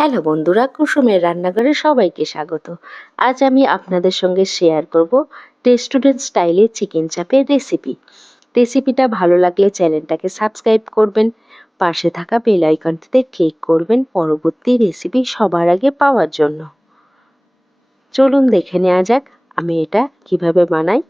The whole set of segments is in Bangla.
হ্যালো বন্ধুরা, কুসুমের রান্নাঘরে সবাইকে স্বাগত। আজ আমি আপনাদের সঙ্গে শেয়ার করব রেস্টুরেন্ট স্টাইলে চিকেন চাপের রেসিপি রেসিপিটা ভালো লাগলে চ্যানেলটাকে সাবস্ক্রাইব করবেন, পাশে থাকা বেল আইকনটিতে ক্লিক করবেন পরবর্তী রেসিপি সবার আগে পাওয়ার জন্য। চলুন দেখে নেওয়া যাক আমি এটা কীভাবে বানাই।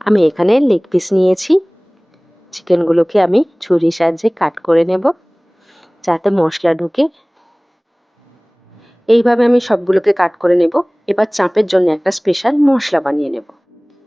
আমি এখানে লেগ পিস নিয়েছি। চিকেনগুলোকে আমি ছুরির সাহায্যে কাট করে নেব। যাতে মশলা ঢুকে। এইভাবে আমি সবগুলোকে কাট করে নেব। এবার চাপের জন্য একটা স্পেশাল মশলা বানিয়ে নেব।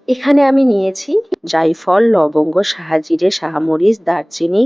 এখানে আমি নিয়েছি জাইফল লবঙ্গ সাহাজিরে সাহামরিচ দারচিনি,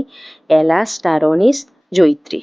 এলাচ স্টারনিস জৈত্রী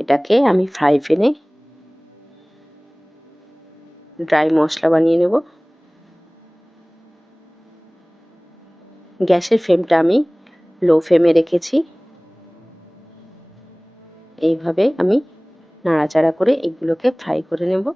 এটাকে আমি ফ্রাই প্যানে ড্রাই মশলা বানিয়ে নেব। গ্যাসের ফ্লেমটা আমি লো ফ্লেমে রেখেছি। এইভাবে আমি নাড়াচাড়া করে এগুলোকে ফ্রাই করে নেব।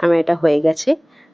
আমার এটা হয়ে গেছে।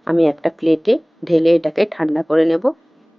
আমি একটা প্লেটে ঢেলে এটাকে ঠান্ডা করে নেব।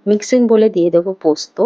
মিক্সিং বলে দিয়ে দেবো পোস্ত।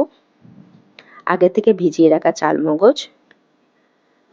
আগে থেকে ভিজিয়ে রাখা চালমগজ,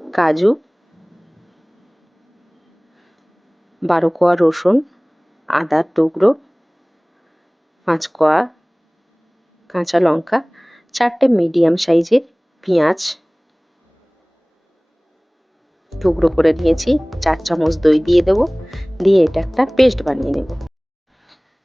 কাজু বারো কোয়া রসুন, আদার টুকরো পাঁচ কোয়া কাঁচা লঙ্কা চারটে মিডিয়াম সাইজের পেঁয়াজ টুকরো করে নিয়েছি, চার চামচ দই দিয়ে দেবো, দিয়ে এটা একটা পেস্ট বানিয়ে নেব।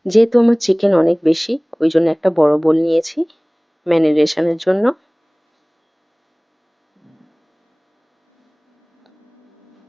যেহেতু আমার চিকেন অনেক বেশি, ওই জন্য একটা বড় বোল নিয়েছি ম্যানিরেশনের জন্য।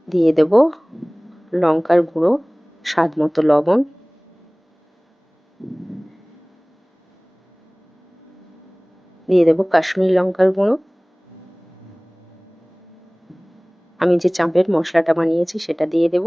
দিয়ে দেব লঙ্কার গুঁড়ো, স্বাদ মতো লবণ। দিয়ে দেবো কাশ্মীরি লঙ্কার গুঁড়ো। আমি যে চাঁপের মশলাটা বানিয়েছি সেটা দিয়ে দেব।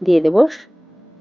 দিয়ে দেব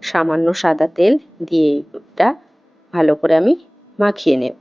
সামান্য সাদা তেল দিয়ে এটা ভালো করে আমি মাখিয়ে নেব।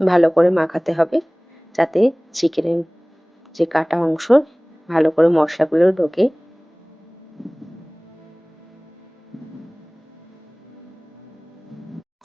ভালো করে মাখাতে হবে যাতে চিকেনের যে কাটা অংশ ভালো করে মশলাগুলো ঢোকে।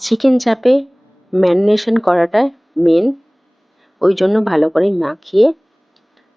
চিকেন চাপে ম্যারিনেশন করাটা মেন ওই জন্য ভালো করে মাখিয়ে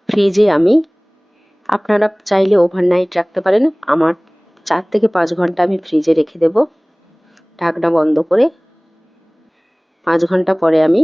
ফ্রিজে আমি, আপনারা চাইলে ওভারনাইট রাখতে পারেন। আমার চার থেকে পাঁচ ঘণ্টা আমি ফ্রিজে রেখে দেব। ঢাকনা বন্ধ করে পাঁচ ঘণ্টা পরে আমি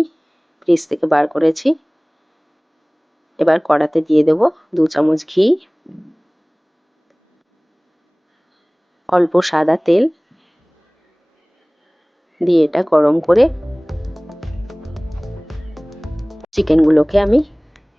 ফ্রিজ থেকে বার করেছি। এবার কড়াতে দিয়ে দেব দু চামচ ঘি। অল্প সাদা তেল। দিয়ে এটা গরম করে চিকেনগুলোকে আমি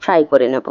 ফ্রাই করে নেব।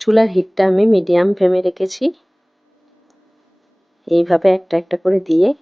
চুলার হিটটা আমি মিডিয়াম ফ্লেমে রেখেছি। এইভাবে একটা একটা করে দিয়ে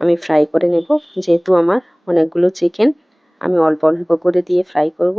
আমি ফ্রাই করে নেব। যেহেতু আমার অনেকগুলো চিকেন, আমি অল্প অল্প করে দিয়ে ফ্রাই করব।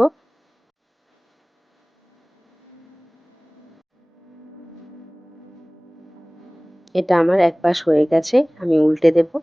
এটা আমার এক পাশ হয়ে গেছে, আমি উল্টে দেবো।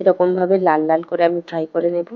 এরকমভাবে লাল লাল করে আমি ফ্রাই করে নেব।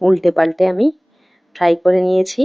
উল্টে পাল্টে আমি ফ্রাই করে নিয়েছি।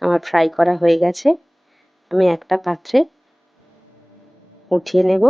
আমার ফ্রাই করা হয়ে গেছে। আমি একটা পাত্রে উঠিয়ে নেব।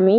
আমি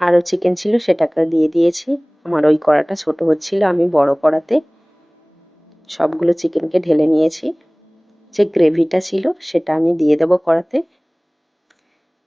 আরও চিকেন ছিল সেটাকে দিয়ে দিয়েছি। আমার ওই কড়াটা ছোট হচ্ছিল, আমি বড় কড়াতে সবগুলো চিকেনকে ঢেলে নিয়েছি। যে গ্রেভিটা ছিল সেটা আমি দিয়ে দেবো কড়াতে।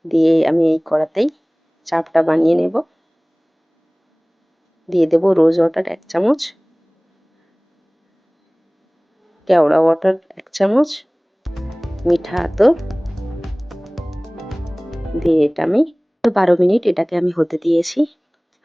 দিয়ে আমি এই কড়াতেই চাপটা বানিয়ে নেব। দিয়ে দেব রোজ ওয়াটার এক চামচ, কেওড়া ওয়াটার এক চামচ, মিঠা আতর দিয়ে এটা আমি তো বারো মিনিট এটাকে আমি হতে দিয়েছি।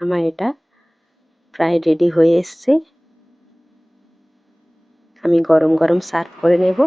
আমার এটা প্রায় রেডি হয়ে এসছে। আমি গরম গরম সার্ভ করে নেব।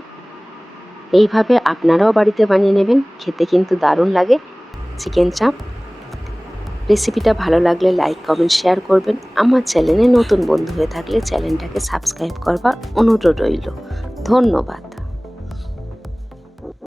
এইভাবে আপনারাও বাড়িতে বানিয়ে নেবেন। খেতে কিন্তু দারুণ লাগে। চিকেন চাপ রেসিপিটা ভালো লাগলে লাইক কমেন্ট শেয়ার করবেন। আমার চ্যানেলে নতুন বন্ধু হয়ে থাকলে চ্যানেলটাকে সাবস্ক্রাইব করবার অনুরোধ রইল। ধন্যবাদ।